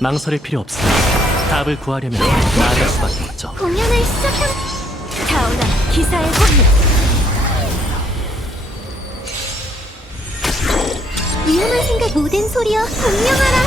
망설일 필요 없습니다. 답을 구하려면 나아갈 수밖에 없죠. 공연을 시작한 타오라 기사의 혼명 위험한 생각 모든 소리여 공명하라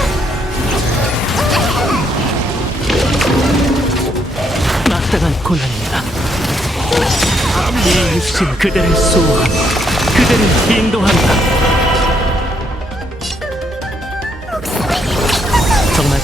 마땅한 고난입니다. 이 육신 그대를 수호하고 그대를 인도한다.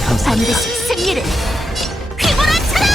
감사합니다. 반드시 승리를 휘몰아쳐라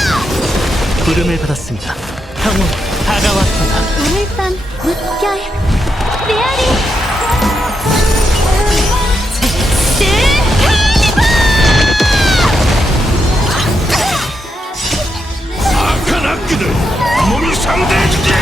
부름을 받았습니다. 평온 다가왔구나. 오늘 밤 무별 메아리 악한 악기들 몸이 상대해주지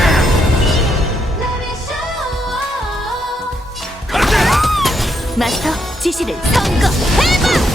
가자 마스터 지시를 선거해봐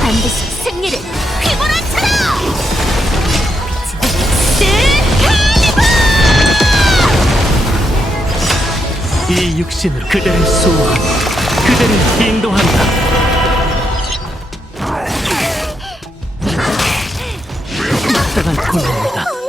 반드시 승리를 휘몰아쳐라 이 육신으로 그대를 수호하고 그대를 인도한다. 마땅한 고난입니다.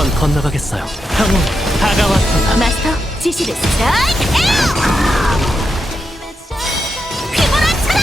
전 건너가겠어요. 평온 다가왔구나. 마스터 지시를 스트라이크 휘몰아쳐라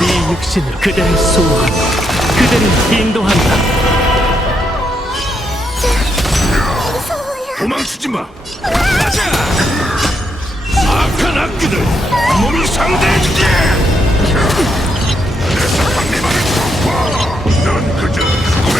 이 육신으로 그대를 수호하고 그대를 인도한다. 도망치지 마. 가자! 악한 악기들 몸이 상대해 주지 넌 그저 죽음에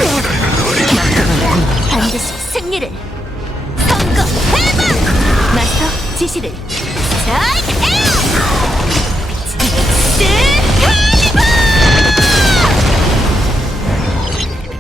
기다리는 반드시 승리를. 선거해봐 마스터 지시를 스트라이크 에어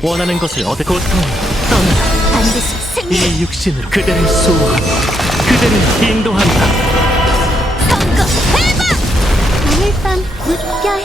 원하는 것을 얻을 고통 떠나 반드시 승리를 이 육신으로 그대를 수호하고 그대를 인도한다. 선거해봐 오늘 밤 무별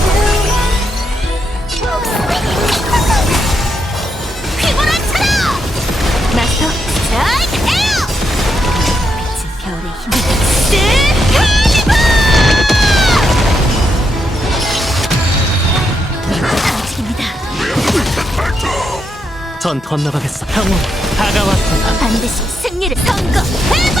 전 건너가겠어. 평온 다가왔구나. 반드시 승리를 선거해봐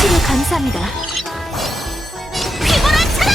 치료 감사합니다 휘몰아쳐라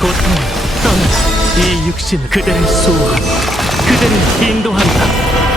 고통 떠나 이 육신 그대를 수호하고 그대를 인도한다.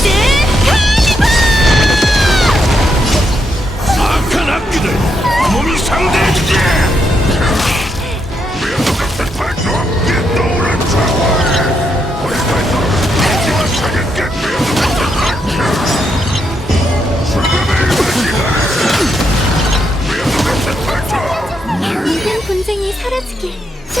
모든 분쟁이 사라지길. 자,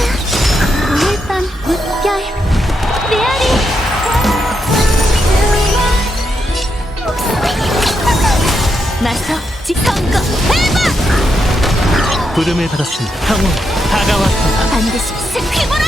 오늘 밤 무별 메아리! 마스터 직선거 해봐! 부름을 받았습니다. 평온 다가왔구나. 반드시 승 휘몰아